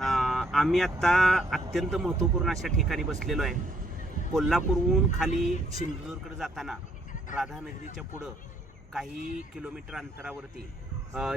आम्ही आत्ता अत्यंत महत्त्वपूर्ण अशा ठिकाणी बसलेलो आहे. कोल्हापूरहून खाली सिंधुदुर्गकडे जाताना राधानगरीच्या पुढं काही किलोमीटर अंतरावरती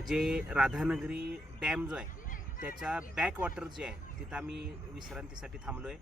जे राधानगरी डॅम जो आहे त्याच्या बॅक वॉटर जे आहे तिथं आम्ही विश्रांतीसाठी थांबलो आहे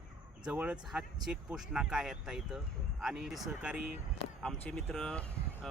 जवळच हा चेक पोस्ट नाका आहे आत्ता इथं. आणि सहकारी आमचे मित्र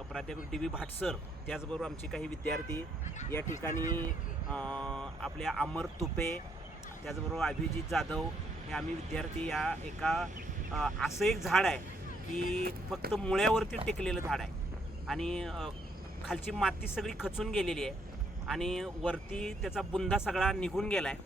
प्राध्यापक डी बी भाटसर त्याचबरोबर आमचे काही विद्यार्थी या ठिकाणी आपल्या अमर तुपे त्याचबरोबर अभिजित जाधव हे आम्ही विद्यार्थी या एका असं एक झाड आहे की फक्त मुळ्यावरती टेकलेलं झाड आहे. आणि खालची माती सगळी खचून गेलेली आहे. आणि वरती त्याचा बुंदा सगळा निघून गेला आहे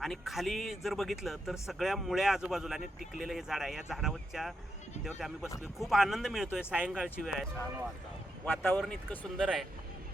आणि खाली जर बघितलं तर सगळ्या मुळ्या आजूबाजूला आणि टिकलेलं हे झाड आहे. या झाडावरच्या त्यावरती आम्ही बसलो खूप आनंद मिळतोय सायंकाळची वेळ आहे. वातावरण. इतकं सुंदर आहे.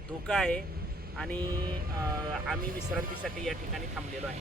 धोका आहे. आणि आम्ही विश्रांतीसाठी या ठिकाणी थांबलेलो आहे.